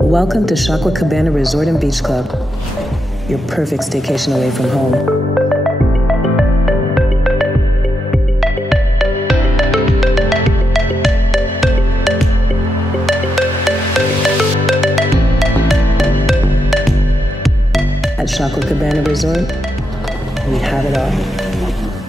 Welcome to Chaquacabana Resort and Beach Club, your perfect staycation away from home. At Chaquacabana Resort, we have it all.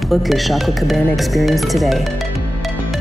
Book your Chaquacabana experience today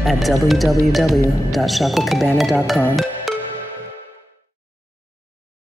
at www.chaquacabana.com